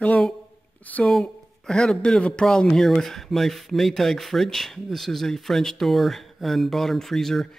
Hello. So I had a bit of a problem here with my Maytag fridge. This is a French door and bottom freezer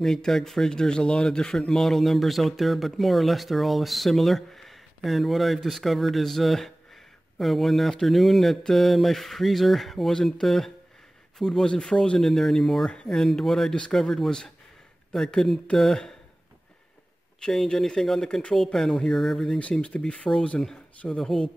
Maytag fridge. There's a lot of different model numbers out there, but more or less they're all similar. And what I've discovered is uh, uh, one afternoon that uh, my freezer wasn't, uh, food wasn't frozen in there anymore. And what I discovered was I couldn't uh, change anything on the control panel here. Everything seems to be frozen. So the whole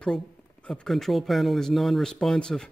uh, control panel is non-responsive.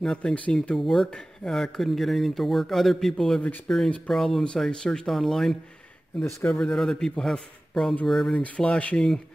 Nothing seemed to work. Uh, couldn't get anything to work. Other people have experienced problems. I searched online and discovered that other people have problems where everything's flashing,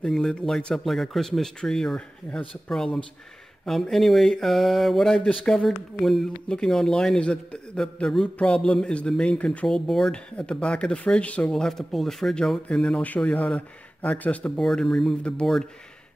thing lit, lights up like a Christmas tree or it has problems. Um, anyway, uh, what I've discovered when looking online is that the, the root problem is the main control board at the back of the fridge. So we'll have to pull the fridge out and then I'll show you how to access the board and remove the board.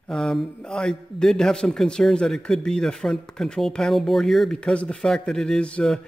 Um, I did have some concerns that it could be the front control panel board here because of the fact that it is uh,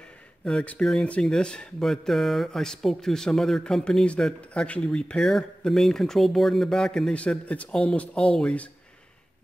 uh, experiencing this. But uh, I spoke to some other companies that actually repair the main control board in the back and they said it's almost always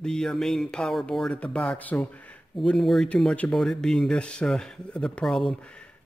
the uh, main power board at the back so wouldn't worry too much about it being this uh, the problem.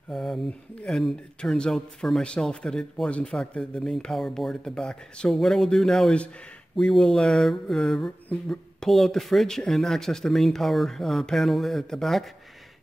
Um, and it turns out for myself that it was in fact the, the main power board at the back. So what I will do now is we will uh, uh pull out the fridge and access the main power uh, panel at the back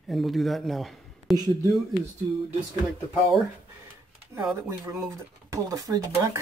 and we'll do that now. What you should do is to disconnect the power. Now that we've removed it pull the fridge back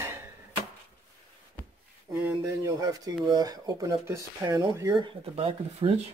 and then you'll have to uh, open up this panel here at the back of the fridge.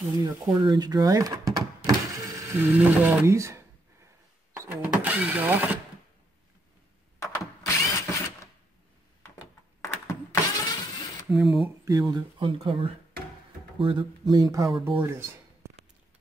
You'll need a quarter inch drive to remove all these. So we'll get these off. And then we'll be able to uncover where the main power board is.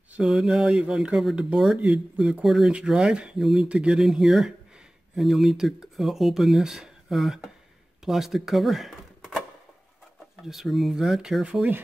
So now you've uncovered the board you, with a quarter inch drive. You'll need to get in here and you'll need to uh, open this uh, plastic cover. Just remove that carefully.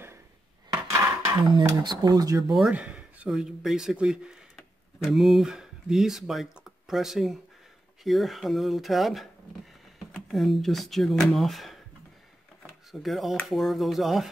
And you've exposed your board. So you basically remove these by pressing here on the little tab and just jiggle them off. So get all four of those off.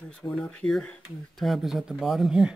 There's one up here. The tab is at the bottom here.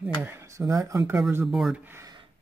There. So that uncovers the board.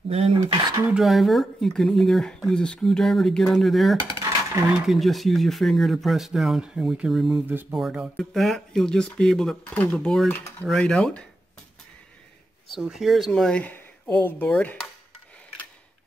Then with a screwdriver, you can either use a screwdriver to get under there, or you can just use your finger to press down and we can remove this board out. With that, you'll just be able to pull the board right out. So here's my old board.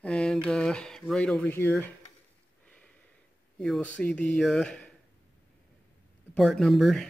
And uh, right over here, you will see the, uh, part number.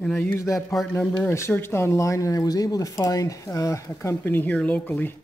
And I used that part number. I searched online and I was able to find uh, a company here locally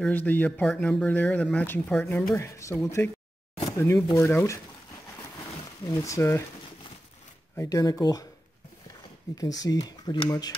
There's the uh, part number there, the matching part number. So we'll take the new board out and it's uh, identical, you can see pretty much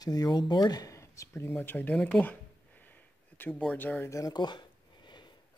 to the old board. It's pretty much identical. The two boards are identical.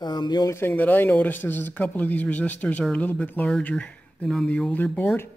Um, the only thing that I noticed is, is a couple of these resistors are a little bit larger than on the older board.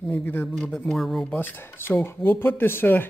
Maybe they're a little bit more robust. So we'll put this uh,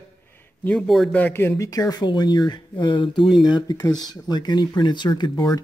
new board back in. Be careful when you're uh, doing that because like any printed circuit board,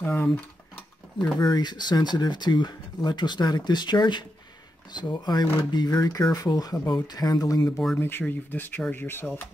um, they're very sensitive to electrostatic discharge. So I would be very careful about handling the board. Make sure you've discharged yourself.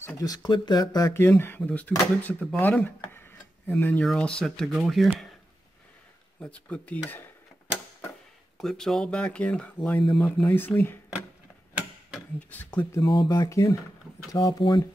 So just clip that back in with those two clips at the bottom and then you're all set to go here. Let's put these clips all back in, line them up nicely and just clip them all back in the top one.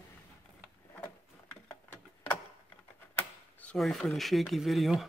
Sorry for the shaky video.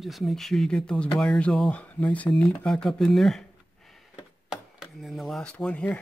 Just make sure you get those wires all nice and neat back up in there. And then the last one here.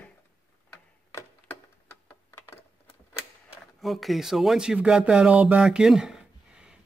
Okay so once you've got that all back in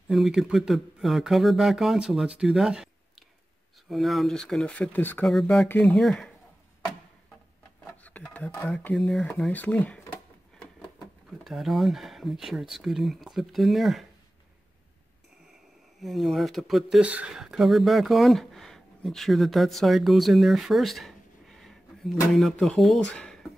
then we can put the uh, cover back on so let's do that. So now I'm just going to fit this cover back in here Get that back in there nicely. Put that on. Make sure it's good and clipped in there. And you'll have to put this cover back on. Make sure that that side goes in there first. And line up the holes.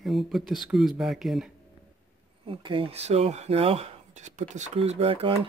And we'll put the screws back in. Okay, so now just put the screws back on.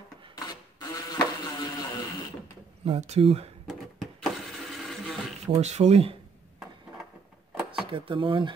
Not too forcefully. Get them on.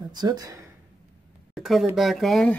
That's it. The cover back on.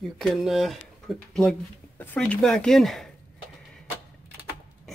You can uh, put plug the fridge back in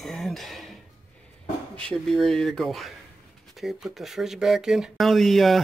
and you should be ready to go. Okay, put the fridge back in. Now the uh,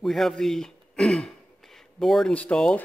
we have the board installed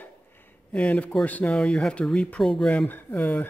and of course now you have to reprogram uh,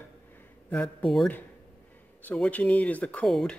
that board. So what you need is the code.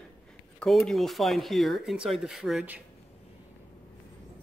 The code you will find here inside the fridge.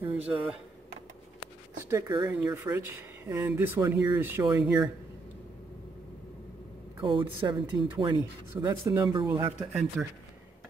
There's a sticker in your fridge and this one here is showing here code 1720 so that's the number we'll have to enter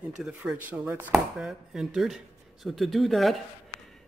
into the fridge. So let's get that entered. So to do that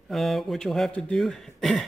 uh, what you'll have to do is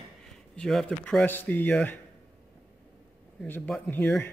you'll have to press the uh, there's a button here.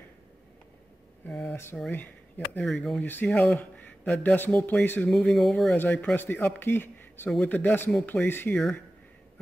Uh, sorry yeah there you go. You see how that decimal place is moving over as I press the up key? So with the decimal place here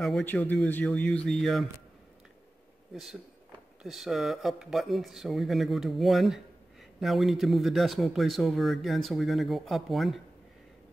uh, what you'll do is you'll use the um, this this uh, up button. So we're going to go to 1 now we need to move the decimal place over again so we're going to go up 1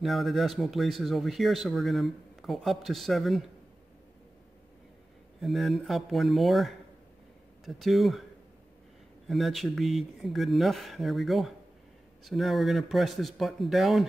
now the decimal place is over here so we're going to go up to 7 and then up one more to 2 and that should be good enough. There we go so now we're going to press this button down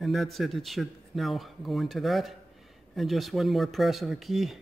and that's it. It should now go into that. And just one more press of a key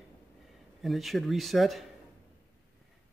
and it should reset.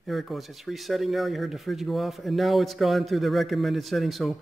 There it goes. It's resetting now. You heard the fridge go off and now it's gone through the recommended setting so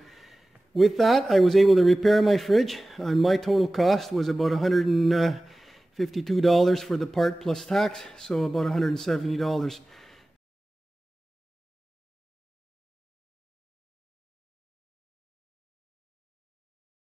with that I was able to repair my fridge and my total cost was about $152 uh, for the part plus tax so about $170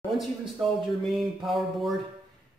Once you've installed your main power board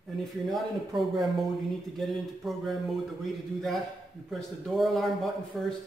and if you're not in a program mode, you need to get it into program mode. The way to do that, you press the door alarm button first,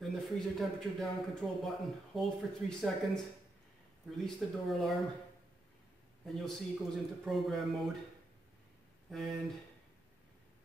then the freezer temperature down control button, hold for three seconds, release the door alarm, and you'll see it goes into program mode. And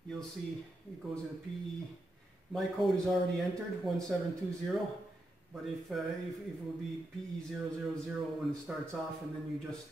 you'll see it goes into PE. My code is already entered, 1720, but if, uh, if, if it will be PE000 when it starts off, and then you just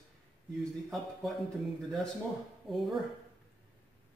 use the up button to move the decimal over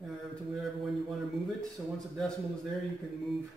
uh, to wherever one you want to move it. So once the decimal is there, you can move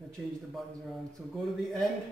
and change the buttons around. So go to the end.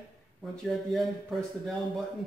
Once you're at the end, press the down button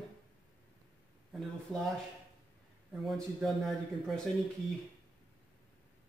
and it'll flash. And once you've done that, you can press any key,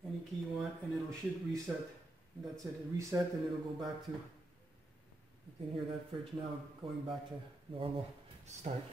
any key you want, and it'll should reset. And that's it. It reset and it'll go back to, you can hear that fridge now going back to normal start.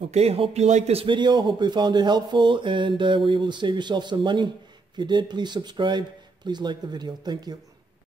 Okay, hope you liked this video. Hope you found it helpful and uh, were able to save yourself some money. If you did, please subscribe. Please like the video. Thank you.